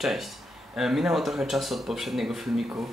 Cześć. E, Minęło trochę czasu od poprzedniego filmiku.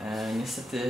E, niestety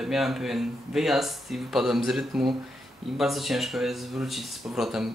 e, miałem pewien wyjazd i wypadłem z rytmu i bardzo ciężko jest wrócić z powrotem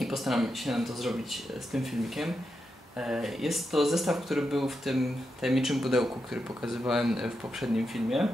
i postaram się to zrobić z tym filmikiem. Jest to zestaw, który był w tym tajemniczym pudełku, który pokazywałem w poprzednim filmie.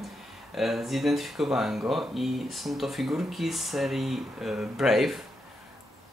Zidentyfikowałem go i są to figurki z serii Brave.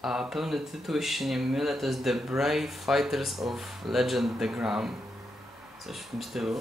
A pełny tytuł, jeśli się nie mylę, to jest The Brave Fighters of Legend The Gram. Coś w tym stylu.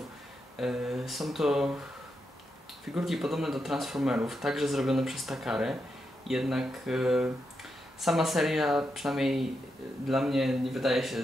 E, Są to figurki podobne do Transformerów, także zrobione przez Takarę. Jednak e, sama seria, przynajmniej e, dla mnie, nie wydaje się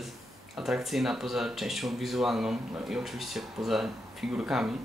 atrakcyjna poza częścią wizualną, no i oczywiście poza figurkami,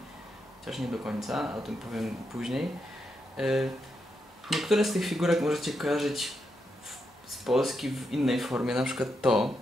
chociaż nie do końca, o tym powiem później. Niektóre z tych figurek możecie kojarzyć z Polski w innej formie, na przykład to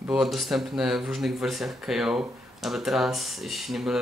było dostępne w różnych wersjach KO. Nawet raz, jeśli nie mylę,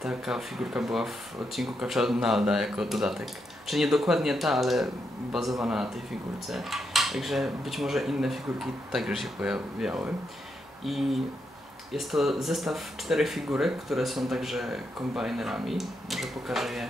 taka figurka była w odcinku Kacza Donalda jako dodatek. Czy nie dokładnie ta, ale bazowana na tej figurce. Także być może inne figurki także się pojawiały. I jest to zestaw czterech figurek, które są także kombinerami. Może pokażę je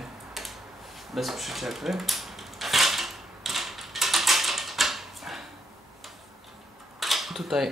bez przyczepy. Tutaj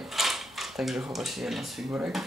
także chowa się jedna z figurek.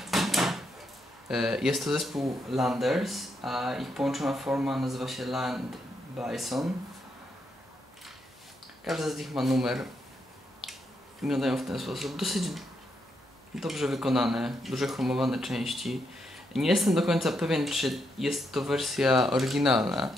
E, Jest to zespół Landers, a ich połączona forma nazywa się Land Bison. Każda z nich ma numer. Wyglądają w ten sposób. Dosyć dobrze wykonane, duże chromowane części. Nie jestem do końca pewien, czy jest to wersja oryginalna.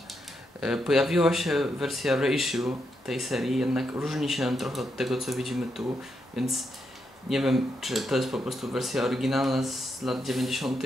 E, Pojawiła się wersja Reissue tej serii, jednak różni się trochę od tego, co widzimy tu, więc nie wiem, czy to jest po prostu wersja oryginalna z lat 90.,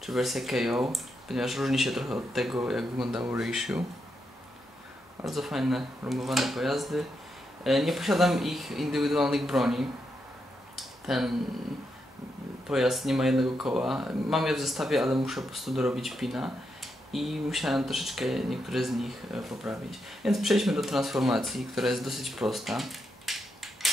czy wersja KO, ponieważ różni się trochę od tego, jak wyglądało Reissue. Bardzo fajne, rumowane pojazdy. E, Nie posiadam ich indywidualnych broni. Ten pojazd nie ma jednego koła. Mam je w zestawie, ale muszę po prostu dorobić pina i musiałem troszeczkę niektóre z nich e, poprawić. Więc przejdźmy do transformacji, która jest dosyć prosta.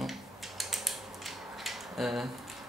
O. E,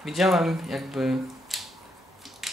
widziałem jakby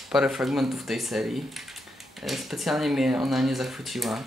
parę fragmentów tej serii. E, specjalnie mnie ona nie zachwyciła.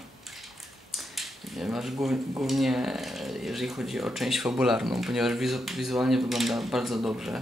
Ponieważ głów- głównie e, jeżeli chodzi o część fabularną, ponieważ wizu- wizualnie wygląda bardzo dobrze.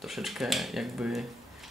Troszeczkę jakby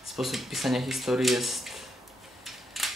sposób pisania historii jest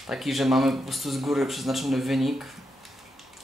taki, że mamy po prostu z góry przeznaczony wynik,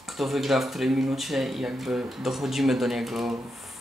kto wygra w której minucie i jakby dochodzimy do niego w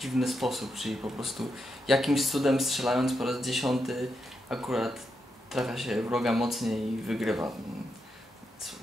dziwny sposób, czyli po prostu jakimś cudem strzelając po raz dziesiąty akurat trafia się wroga mocniej i wygrywa.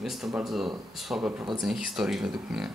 Jest to bardzo słabe prowadzenie historii według mnie.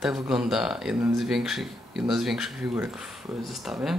Tak wygląda jeden z większych, jedna z większych figurek w zestawie.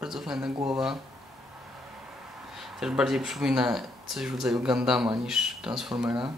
Bardzo fajna głowa. Też bardziej przypomina coś w rodzaju Gundama niż Transformera.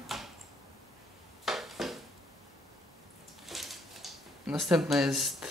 Następna jest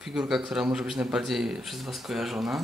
figurka, która może być najbardziej przez Was kojarzona.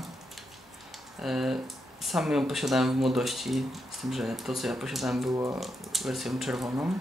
E, Sam ją posiadałem w młodości, z tym, że to co ja posiadałem było wersją czerwoną,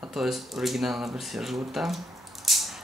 a to jest oryginalna wersja żółta.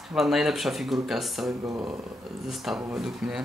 Chyba najlepsza figurka z całego zestawu według mnie.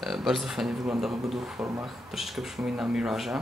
E, Bardzo fajnie wygląda w obydwu formach. Troszeczkę przypomina Mirage'a.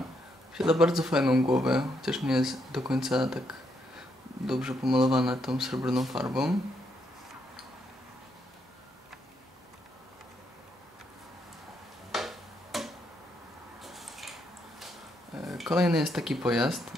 Posiada bardzo fajną głowę, chociaż nie jest do końca tak dobrze pomalowana tą srebrną farbą. E, Kolejny jest taki pojazd.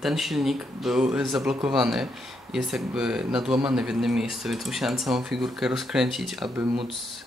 Ten silnik był zablokowany, jest jakby nadłamany w jednym miejscu, więc musiałem całą figurkę rozkręcić, aby móc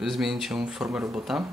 e, zmienić ją w formę robota.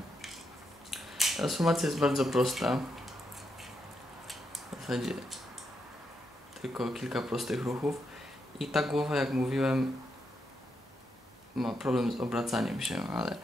Transformacja jest bardzo prosta. W zasadzie tylko kilka prostych ruchów. I ta głowa, jak mówiłem, ma problem z obracaniem się, ale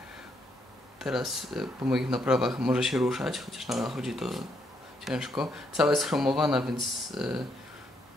teraz y, po moich naprawach może się ruszać, chociaż nadal chodzi to ciężko. Cała jest chromowana, więc y,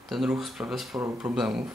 ten ruch sprawia sporo problemów.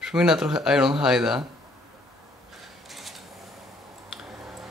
Przypomina trochę Iron Hide'a.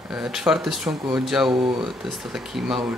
E, Czwarty z członków oddziału to jest to taki mały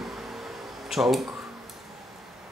czołg,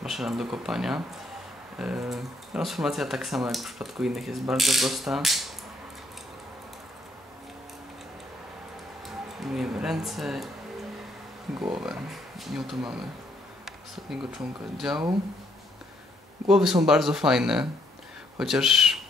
maszyna do kopania. E, Transformacja tak samo jak w przypadku innych jest bardzo prosta. Myjemy ręce, głowę. I oto mamy ostatniego członka oddziału. Głowy są bardzo fajne, chociaż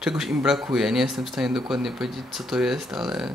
czegoś im brakuje. Nie jestem w stanie dokładnie powiedzieć co to jest, ale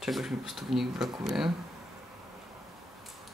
czegoś mi po prostu w nich brakuje.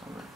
Dobra.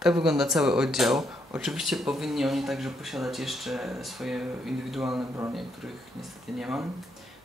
Tak wygląda cały oddział. Oczywiście powinni oni także posiadać jeszcze swoje indywidualne bronie, których niestety nie mam,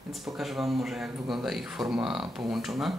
więc pokażę Wam może jak wygląda ich forma połączona.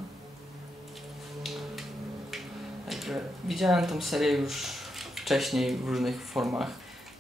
Także widziałem tą serię już wcześniej w różnych formach,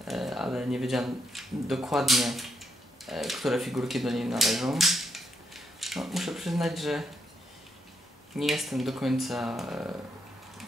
e, ale nie wiedziałem dokładnie, e, które figurki do niej należą. No, muszę przyznać, że nie jestem do końca e,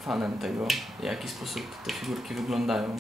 fanem tego, w jaki sposób te figurki wyglądają.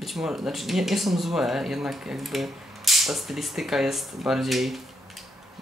Być może, znaczy nie, nie są złe, jednak jakby ta stylistyka jest bardziej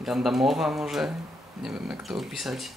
gandamowa może, nie wiem jak to opisać,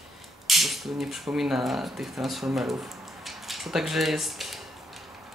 po prostu nie przypomina tych Transformerów. To także jest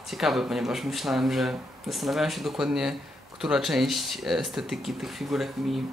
ciekawe, ponieważ myślałem, że zastanawiałem się dokładnie, która część estetyki tych figurek mi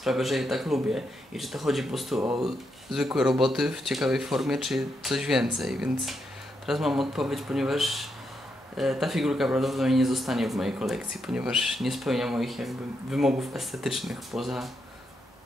sprawia, że je tak lubię i czy to chodzi po prostu o zwykłe roboty w ciekawej formie, czy coś więcej, więc teraz mam odpowiedź, ponieważ e, ta figurka prawdopodobnie nie zostanie w mojej kolekcji, ponieważ nie spełnia moich jakby wymogów estetycznych poza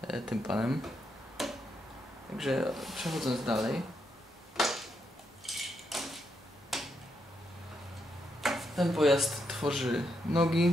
e, tym panem. Także przechodząc dalej. Ten pojazd tworzy nogi.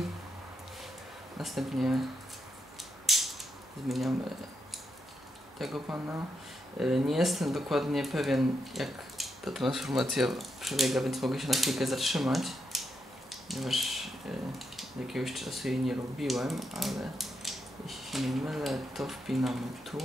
Następnie zmieniamy tego pana. Y, Nie jestem dokładnie pewien, jak ta transformacja przebiega, więc mogę się na chwilkę zatrzymać, ponieważ y, jakiegoś czasu jej nie robiłem, ale jeśli się nie mylę, to wpinamy tu.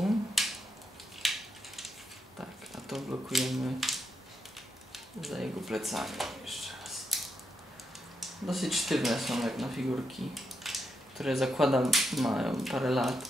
Tak, a to blokujemy za jego plecami. Jeszcze raz. Dosyć sztywne są jak na figurki, które zakładam mają parę lat.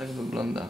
Tak wygląda.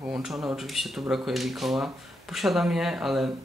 Połączone oczywiście tu brakuje mi koła. Posiadam je, ale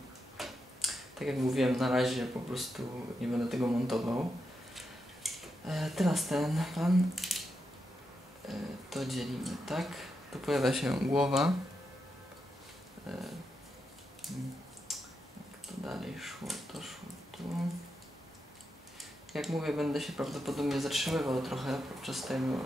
tak jak mówiłem, na razie po prostu nie będę tego montował. E, teraz ten pan. E, to dzielimy tak. Tu pojawia się głowa. E, jak to dalej szło, to szło tu. Jak mówię, będę się prawdopodobnie zatrzymywał trochę podczas tego,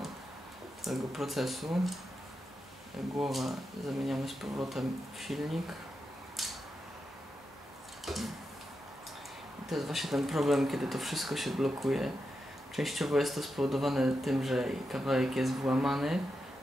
tego procesu. Głowa zamieniamy z powrotem w silnik. I to jest właśnie ten problem, kiedy to wszystko się blokuje. Częściowo jest to spowodowane tym, że kawałek jest włamany,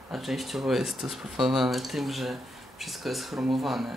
a częściowo jest to spowodowane tym, że wszystko jest chromowane.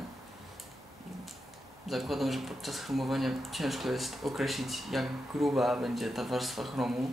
Zakładam, że podczas chromowania ciężko jest określić, jak gruba będzie ta warstwa chromu.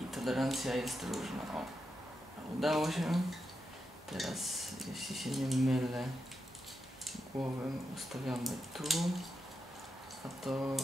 I tolerancja jest różna. O, udało się. Teraz, jeśli się nie mylę, głowę ustawiamy tu, a to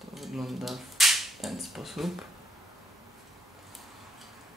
to wygląda w ten sposób.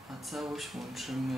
A całość łączymy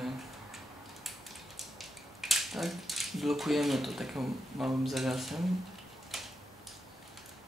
tak, blokujemy to takim małym zawiasem.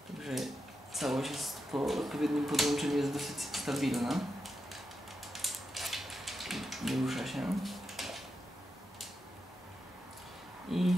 Także całość jest po odpowiednim podłączeniu jest dosyć stabilna. Nie rusza się. I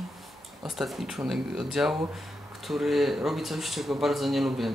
ostatni członek oddziału, który robi coś, czego bardzo nie lubię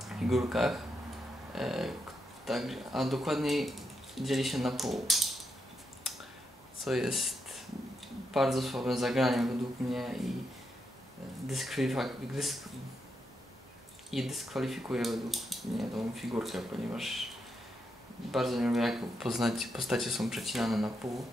w figurkach. E, tak, a dokładniej dzieli się na pół. Co jest bardzo słabym zagraniem według mnie i dysk i dyskwalifikuje według mnie tą figurkę, ponieważ bardzo nie lubię jak poznać, postacie są przecinane na pół.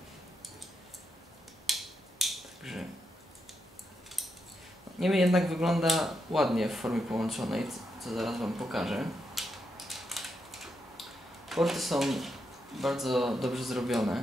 Także Niemniej jednak wygląda ładnie w formie połączonej, co- zaraz Wam pokażę. Porty są bardzo dobrze zrobione.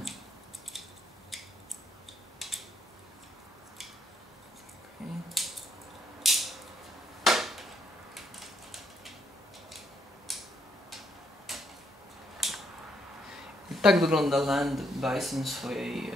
Tak wygląda Land Bison w swojej e,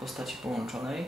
postaci połączonej.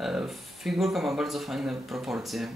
E, Figurka ma bardzo fajne proporcje.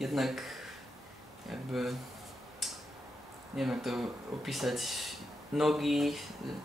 Jednak jakby nie wiem jak to opisać. Nogi,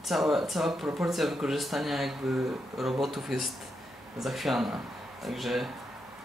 cała, cała proporcja wykorzystania jakby robotów jest zachwiana. Także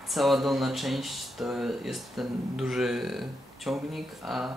cała dolna część to jest ten duży ciągnik, a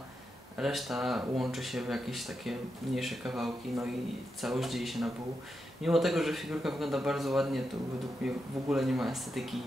reszta łączy się w jakieś takie mniejsze kawałki, no i całość dzieje się na pół. Mimo tego, że figurka wygląda bardzo ładnie, to według mnie w ogóle nie ma estetyki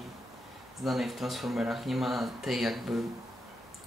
znanej w Transformerach, nie ma tej jakby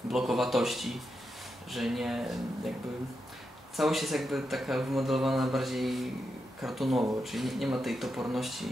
blokowatości, że nie jakby całość jest jakby taka wymodelowana bardziej kartunowo, czyli nie, nie ma tej toporności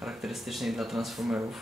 charakterystycznej dla Transformerów.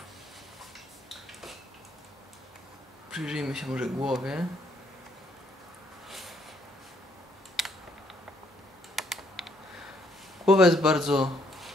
Przyjrzyjmy się może głowie. Głowa jest bardzo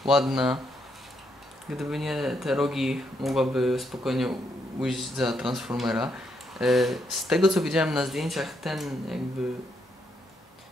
ładna. Gdyby nie te rogi, mogłaby spokojnie ujść za Transformera. E, Z tego co widziałem na zdjęciach, ten jakby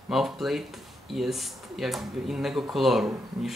mouthplate jest jakby innego koloru niż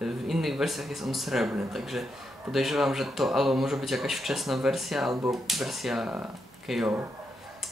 w innych wersjach jest on srebrny, także podejrzewam, że to albo może być jakaś wczesna wersja, albo wersja KO.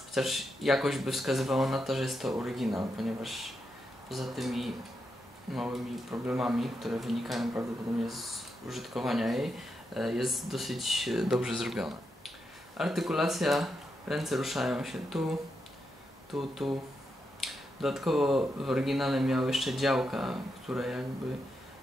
Chociaż jakoś by wskazywała na to, że jest to oryginał, ponieważ poza tymi małymi problemami, które wynikają prawdopodobnie z użytkowania jej, e, jest dosyć e, dobrze zrobiona. Artykulacja, ręce ruszają się tu, tu, tu. Dodatkowo w oryginale miał jeszcze działka, które jakby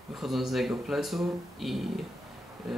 wychodzą z jego pleców i y,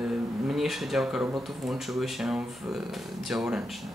mniejsze działka robotów łączyły się w działo ręczne.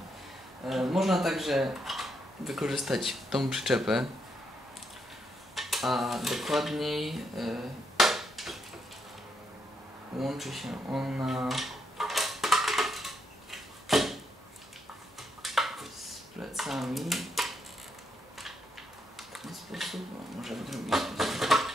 E, Można także wykorzystać tą przyczepę, a dokładniej y, łączy się ona z plecami w ten sposób, może w drugi sposób.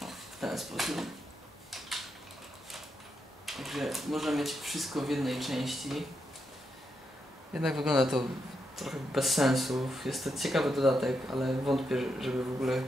O, w ten sposób. Także można mieć wszystko w jednej części. Jednak wygląda to trochę bez sensu. Jest to ciekawy dodatek, ale wątpię, żeby w ogóle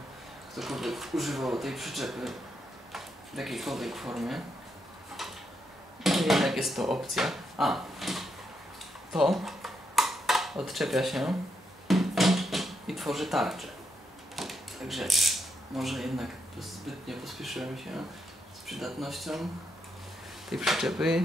ktokolwiek używał tej przyczepy w jakiejkolwiek formie. Jednak jest to opcja. A, to odczepia się i tworzy tarczę. Także może jednak zbytnio pospieszyłem się z przydatnością tej przyczepy.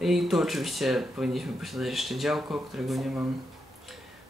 I tu oczywiście powinniśmy posiadać jeszcze działko, którego nie mam.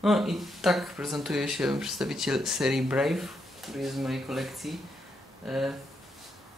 No i tak prezentuje się przedstawiciel serii Brave, który jest w mojej kolekcji. E,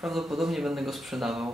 Prawdopodobnie będę go sprzedawał.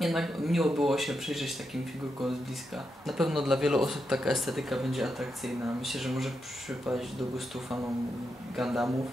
Jednak miło było się przyjrzeć takim figurkom z bliska. Na pewno dla wielu osób taka estetyka będzie atrakcyjna. Myślę, że może przypaść do gustu fanom Gundamów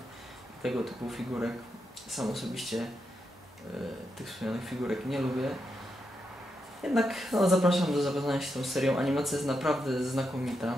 i tego typu figurek. Sam osobiście e, tych wspomnianych figurek nie lubię. Jednak no, zapraszam do zapoznania się z tą serią. Animacja jest naprawdę znakomita.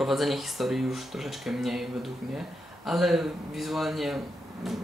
Prowadzenie historii już troszeczkę mniej według mnie, ale wizualnie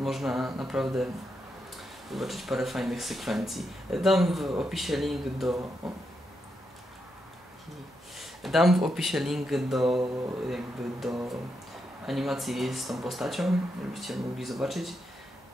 można naprawdę zobaczyć parę fajnych sekwencji. Dam w opisie link do. O. Dam w opisie link do jakby do animacji z tą postacią, żebyście mogli zobaczyć.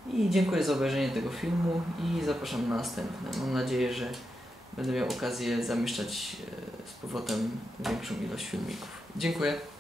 I dziękuję za obejrzenie tego filmu i zapraszam na następne. Mam nadzieję, że będę miał okazję zamieszczać e, z powrotem większą ilość filmików. Dziękuję.